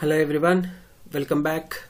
hello everyone welcome back.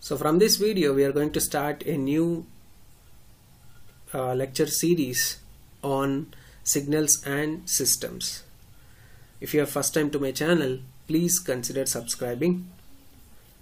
So from this video we are going to start a new uh, lecture series on signals and systems. If you are first time to my channel please consider subscribing.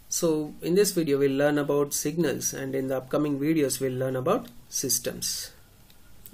So in this video we'll learn about signals and in the upcoming videos we'll learn about systems.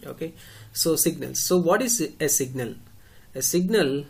Okay so signals. So what is a signal? A signal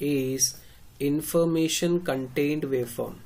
is information contained waveform.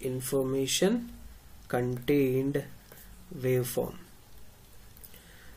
Information contained waveform.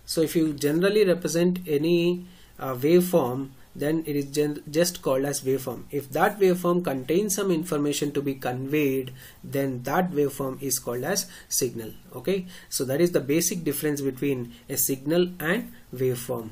So if you generally represent any uh, waveform then it is just called as waveform. If that waveform contains some information to be conveyed then that waveform is called as signal. Okay? So that is the basic difference between a signal and waveform.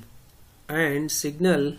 And signal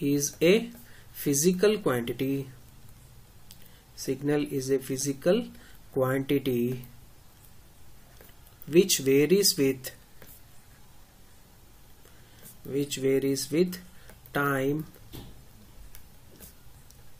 is a physical quantity. Signal is a physical quantity which varies with which varies with time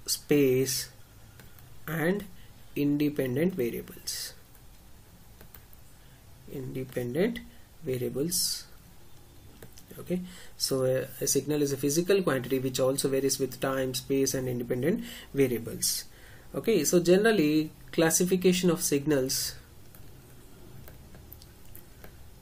space and independent variables. Independent variables okay? So a, a, signal is a physical quantity which also varies with time space and independent variables. Okay? So generally classification of signals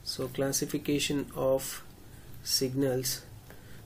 so classification of signals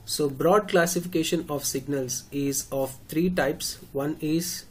so broad classification of signals is of three types. One is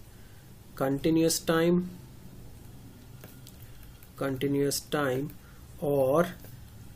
continuous time continuous time or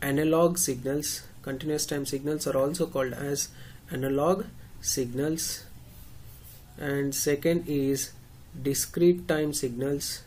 analog signals continuous time signals are also called as analog signals. And second is discrete time signals.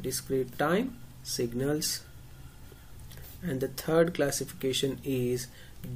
Discrete time signals. And the third classification is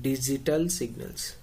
digital signals.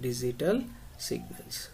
Digital signals.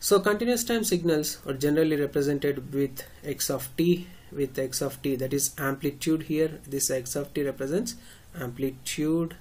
So continuous time signals are generally represented with x of t with x of t. That is amplitude here. This x of t represents amplitude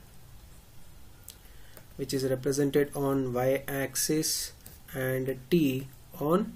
which is represented on y axis and t on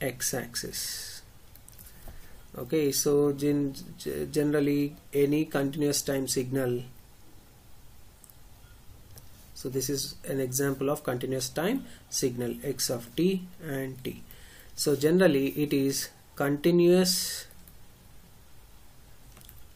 x axis. Okay so gen generally any continuous time signal. So this is an example of continuous time signal x of t and t. So generally it is continuous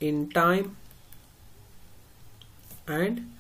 in time and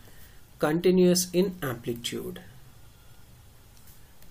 continuous in amplitude.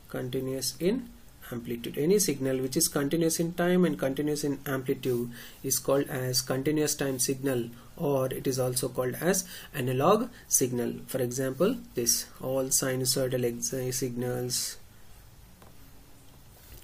Continuous in amplitude. Any signal which is continuous in time and continuous in amplitude is called as continuous time signal or it is also called as analog signal. For example this. All sinusoidal signals.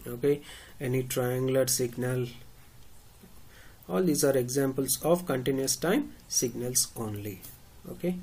Okay. Any triangular signal all these are examples of continuous time signals only. Okay?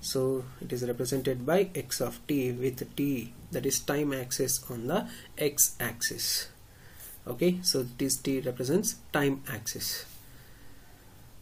So it is represented by x of t with t that is time axis on the x axis. Okay? So this t represents time axis.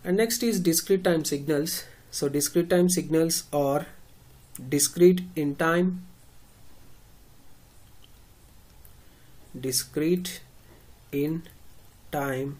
And next is discrete time signals. So discrete time signals are discrete in time discrete in time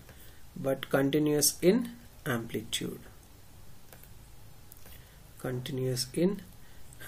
but continuous in amplitude. Continuous in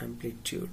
amplitude.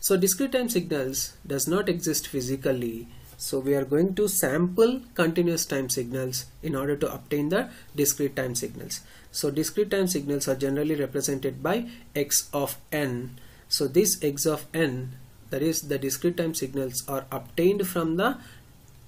So discrete time signals does not exist physically. So we are going to sample continuous time signals in order to obtain the discrete time signals. So discrete time signals are generally represented by x of n. So this x of n that is the discrete time signals are obtained from the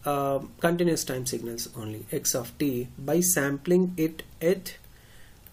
uh, continuous time signals only x of t by sampling it at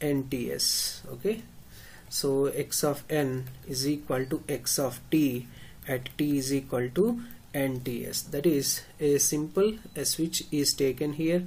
nts okay? So x of n is equal to x of t at t is equal to nts that is a simple a switch is taken here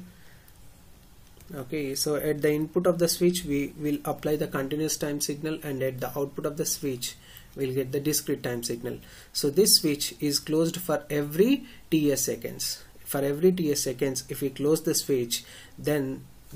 okay? So at the input of the switch we will apply the continuous time signal and at the output of the switch we'll get the discrete time signal. So this switch is closed for every ts seconds for every ts seconds if we close the switch then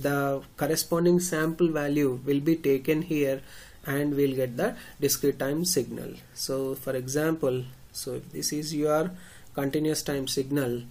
the corresponding sample value will be taken here and we'll get the discrete time signal. So for example so if this is your continuous time signal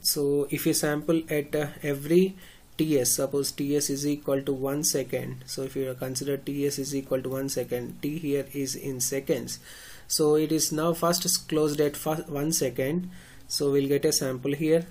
so if you sample at uh, every ts suppose ts is equal to 1 second so if you consider ts is equal to 1 second t here is in seconds. So it is now first closed at 1 second so we'll get a sample here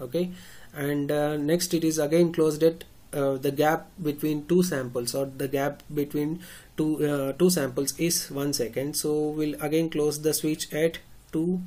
okay? And uh, next it is again closed at uh, the gap between two samples or the gap between two uh, two samples is one second. So we'll again close the switch at 2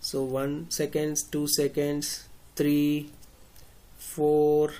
so 1 seconds 2 seconds 3 4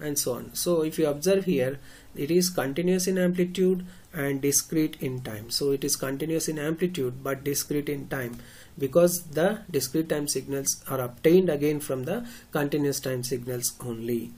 and so on. So if you observe here it is continuous in amplitude and discrete in time. So it is continuous in amplitude but discrete in time because the discrete time signals are obtained again from the continuous time signals only.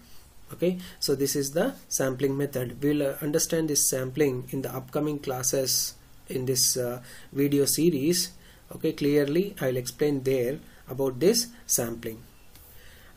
Okay? So this is the sampling method. We'll uh, understand this sampling in the upcoming classes in this uh, video series. Okay? Clearly I'll explain there about this sampling.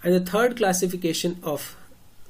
And the third classification of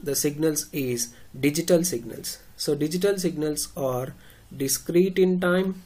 the signals is digital signals. So digital signals are discrete in time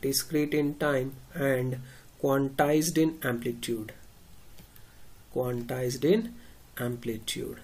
discrete in time and quantized in amplitude. Quantized in amplitude.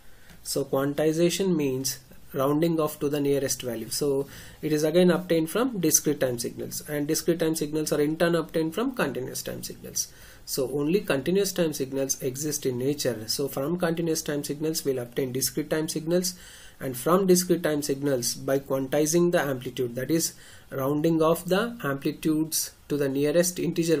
So quantization means rounding off to the nearest value. So it is again obtained from discrete time signals. And discrete time signals are in turn obtained from continuous time signals. So only continuous time signals exist in nature. So from continuous time signals we'll obtain discrete time signals. And from discrete time signals by quantizing the amplitude that is rounding off the amplitudes to the nearest integer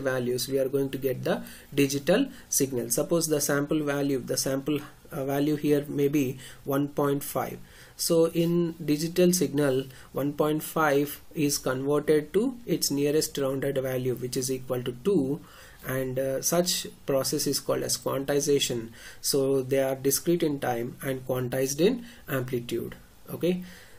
values we are going to get the digital signal. Suppose the sample value the sample uh, value here may be 1.5 so in digital signal 1.5 is converted to its nearest rounded value which is equal to 2 and uh, such process is called as quantization. So they are discrete in time and quantized in amplitude okay?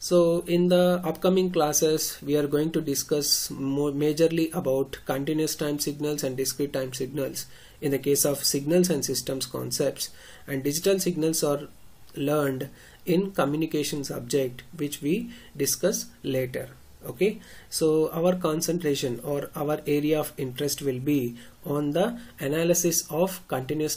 So in the upcoming classes we are going to discuss more majorly about continuous time signals and discrete time signals. In the case of signals and systems concepts and digital signals are learned in communication subject which we discuss later. Okay? So our concentration or our area of interest will be on the analysis of continuous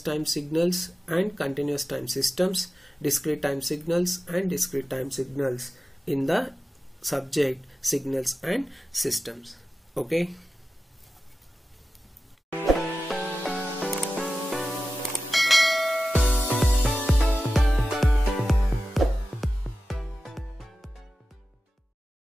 time signals and continuous time systems discrete time signals and discrete time signals in the subject signals and systems. Okay